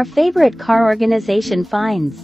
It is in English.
Our favorite car organization finds.